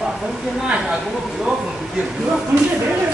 không chưa mai là cũng có một lốp mà kiểm nước